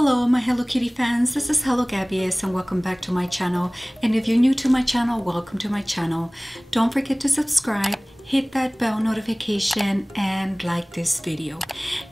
Hello my Hello Kitty fans, this is Hello Gabbiest and welcome back to my channel. And if you're new to my channel, welcome to my channel. Don't forget to subscribe, hit that bell notification and like this video.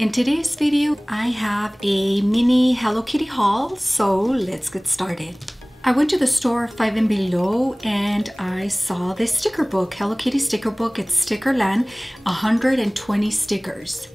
In today's video, I have a mini Hello Kitty haul, so let's get started. I went to the store Five and Below and I saw this sticker book, Hello Kitty sticker book. It's Stickerland, 120 stickers.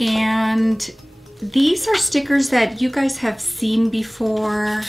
And these are stickers that you guys have seen before.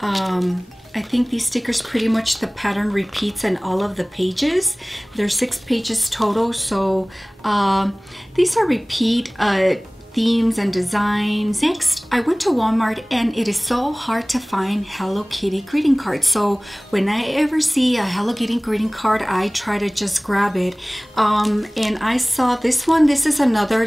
Um, I think these stickers pretty much the pattern repeats in all of the pages. There's six pages total so um, these are repeat uh, themes and designs. Next, I went to Walmart and it is so hard to find Hello Kitty greeting cards. So when I ever see a Hello Kitty greeting card, I try to just grab it. Um, and I saw this one. This is another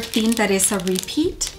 theme that is a repeat.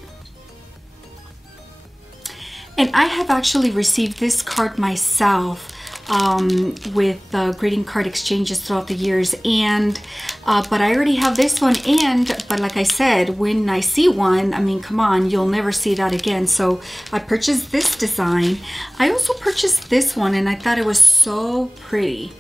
And I have actually received this card myself um, with uh, greeting card exchanges throughout the years. And uh, but I already have this one. And but like I said when I see one I mean come on you'll never see that again. So I purchased this design. I also purchased this one and I thought it was so pretty.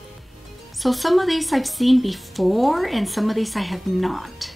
So some of these I've seen before and some of these I have not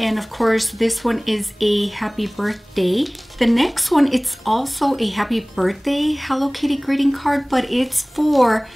and of course this one is a happy birthday. The next one it's also a happy birthday Hello Kitty greeting card but it's for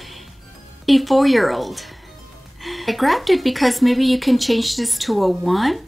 a four-year-old. I grabbed it because maybe you can change this to a one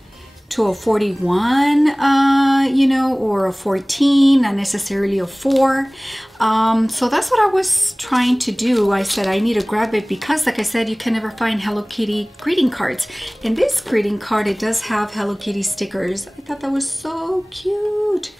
to a 41, uh, you know, or a 14, not necessarily a 4. Um, so that's what I was trying to do. I said I need to grab it because, like I said, you can never find Hello Kitty greeting cards. In this greeting card, it does have Hello Kitty stickers. I thought that was so cute.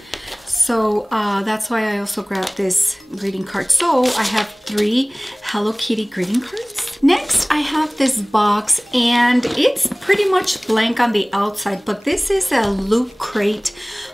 So uh, that's why I also grabbed this greeting card. So I have three Hello Kitty greeting cards. Next, I have this box and it's pretty much blank on the outside, but this is a Loot Crate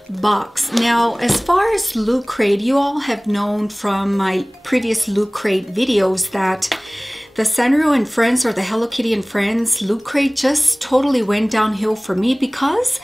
box. Now, as far as Loot Crate, you all have known from my previous Loot Crate videos that the Sanrio and Friends or the Hello Kitty and Friends Loot Crate just totally went downhill for me because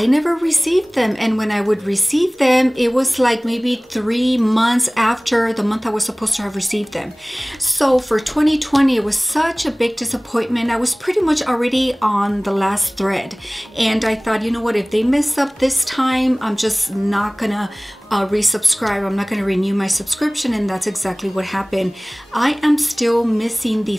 I never received them. And when I would receive them, it was like maybe three months after the month I was supposed to have received them. So for 2020, it was such a big disappointment. I was pretty much already on the last thread. And I thought, you know what, if they mess up this time, I'm just not gonna uh, resubscribe. I'm not going to renew my subscription and that's exactly what happened. I am still missing the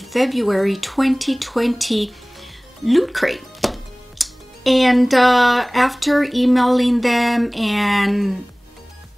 February 2020 Loot Crate. And uh, after emailing them and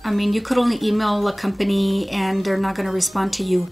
I mean, you could only email a company and they're not going to respond to you.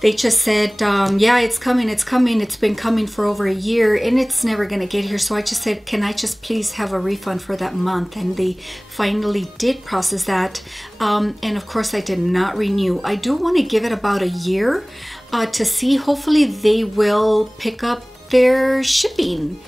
They just said, um, yeah, it's coming, it's coming. It's been coming for over a year and it's never going to get here. So I just said, can I just please have a refund for that month? And they finally did process that. Um, and of course, I did not renew. I do want to give it about a year uh, to see. Hopefully, they will pick up their shipping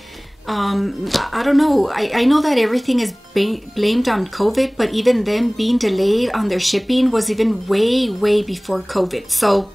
um, I don't know. I, I know that everything is blamed on COVID, but even them being delayed on their shipping was even way, way before COVID. So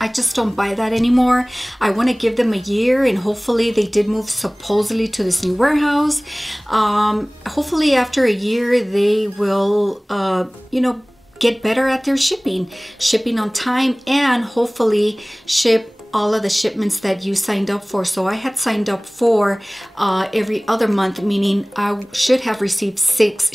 I just don't buy that anymore. I want to give them a year and hopefully they did move supposedly to this new warehouse. Um, hopefully after a year they will, uh, you know, get better at their shipping, shipping on time and hopefully ship all of the shipments that you signed up for. So I had signed up for uh, every other month, meaning I should have received six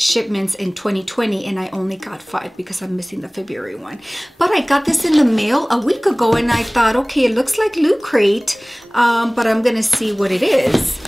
shipments in 2020 and I only got five because I'm missing the February one. But I got this in the mail a week ago and I thought, okay, it looks like Loot Crate, um, but I'm gonna see what it is.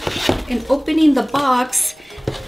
And opening the box,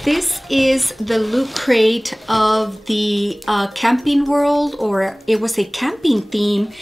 this is the loot crate of the uh, camping world or it was a camping theme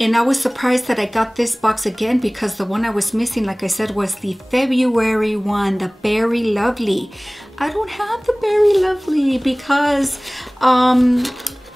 and I was surprised that I got this box again because the one I was missing, like I said, was the February one, the Berry Lovely. I don't have the Berry Lovely because um,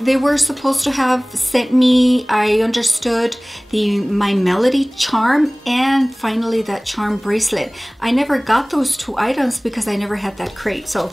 they were supposed to have sent me, I understood, the my Melody charm and finally that charm bracelet. I never got those two items because I never had that crate. So,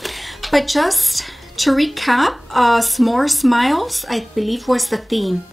but just to recap, uh, S'more Smiles, I believe was the theme.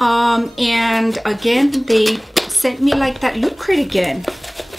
Um, and again, they sent me like that loot crate again.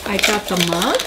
I got the mug.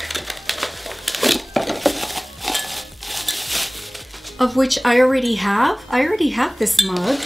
Of which I already have. I already have this mug.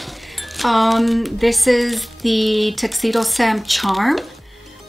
Um, this is the Tuxedo Sam charm,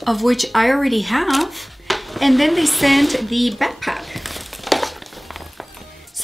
of which I already have. And then they sent the backpack.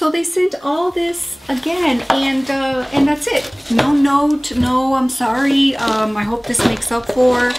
So they sent all this again, and uh, and that's it. No note, no, I'm sorry. Um, I hope this makes up for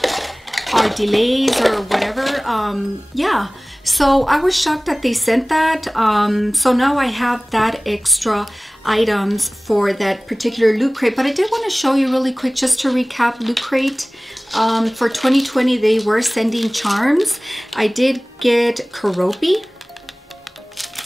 our delays or whatever. Um, yeah. So I was shocked that they sent that. Um, so now I have that extra items for that particular loot crate. But I did want to show you really quick just to recap loot crate. Um, for 2020, they were sending charms. I did get Keroppi.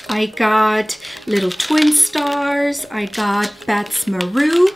I got little twin stars. I got Badtz-Maru.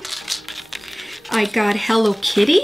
I got Hello Kitty.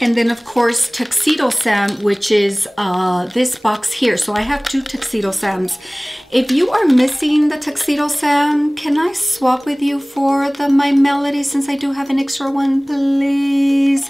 And then of course Tuxedo Sam, which is uh, this box here. So I have two Tuxedo Sams. If you are missing the Tuxedo Sam, can I swap with you for the My Melody since I do have an extra one, please?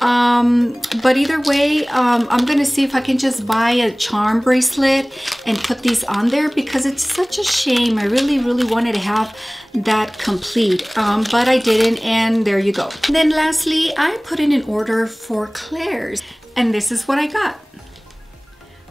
Um, but either way, um, I'm going to see if I can just buy a charm bracelet and put these on there because it's such a shame. I really, really wanted to have that complete, um, but I didn't and there you go. Then lastly, I put in an order for Claire's and this is what I got.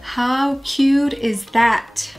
How cute is that?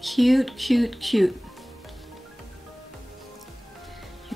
Cute, cute, cute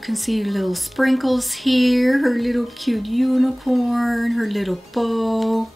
can see little sprinkles here, her little cute unicorn, her little bow.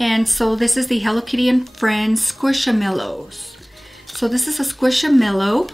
And so this is the Hello Kitty and Friends Squishamallows. So this is a Squishamallow.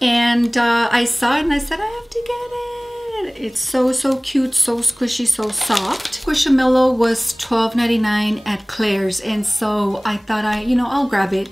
And uh, I saw it and I said, I have to get it. It's so, so cute, so squishy, so soft. Squishamallow was $12.99 at Claire's. And so I thought I, you know, I'll grab it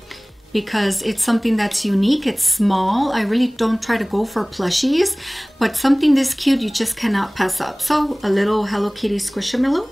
because it's something that's unique. It's small. I really don't try to go for plushies, but something this cute you just cannot pass up. So a little Hello Kitty Squishamallow.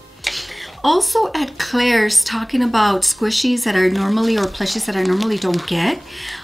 Also at Claire's, talking about squishies that are normally or plushies that I normally don't get,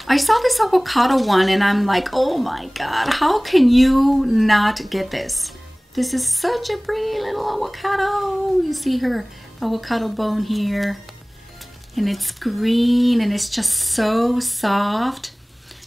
I saw this avocado one and I'm like, oh my God, how can you not get this? This is such a pretty little avocado. You see her avocado bone here and it's green and it's just so soft.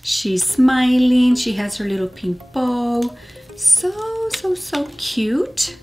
She's smiling. She has her little pink bow. So, so, so cute.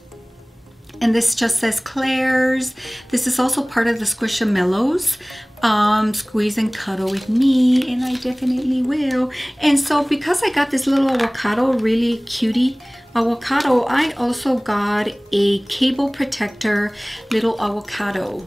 And this just says Claire's. This is also part of the Squishamallows. Um, squeeze and cuddle with me, and I definitely will. And so because I got this little avocado, really cutie avocado, I also got a cable protector little avocado.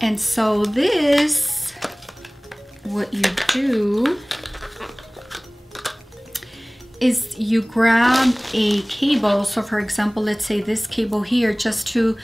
And so this, what you do is you grab a cable. So for example, let's say this cable here just to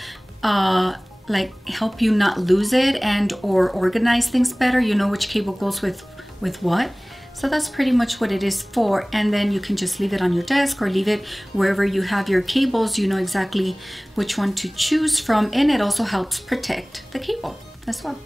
uh, like help you not lose it and or organize things better. You know which cable goes with, with what. So that's pretty much what it is for. And then you can just leave it on your desk or leave it wherever you have your cables. You know exactly which one to choose from. And it also helps protect the cable as well.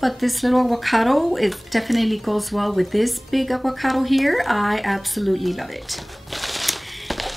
But this little avocado, it definitely goes well with this big avocado here. I absolutely love it.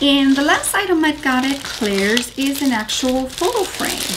And the last item I got at Claire's is an actual photo frame.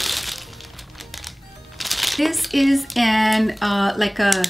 This is an uh, like a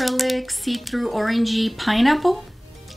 acrylic see-through orangey pineapple.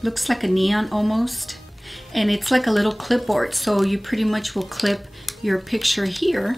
Looks like a neon almost. And it's like a little clipboard. So you pretty much will clip your picture here.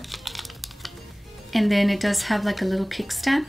And then it does have like a little kickstand.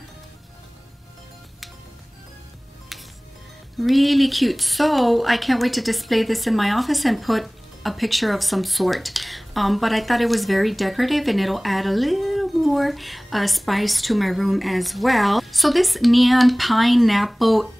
Really cute. So I can't wait to display this in my office and put a picture of some sort. Um, but I thought it was very decorative and it'll add a little more uh, spice to my room as well. So this neon pineapple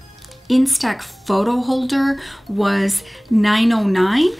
Instax photo holder was 909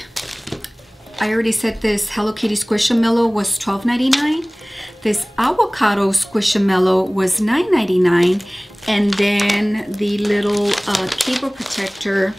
I already said this Hello Kitty Squishamallow was $12.99. This avocado Squishamallow was $9.99. And then the little uh, cable protector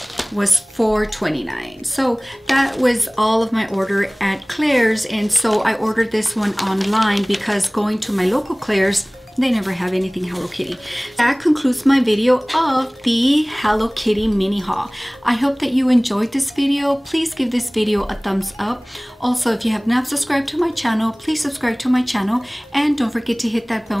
was $4.29. So that was all of my order at Claire's. And so I ordered this one online because going to my local Claire's they never have anything Hello Kitty. That concludes my video of the Hello Kitty mini haul. I hope that you enjoyed this video. Please give this video a thumbs up. Also, if you have not subscribed to my channel, please subscribe to my channel and don't forget to hit that bell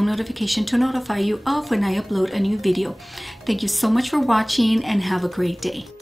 notification to notify you of when I upload a new video. Thank you so much for watching and have a great day.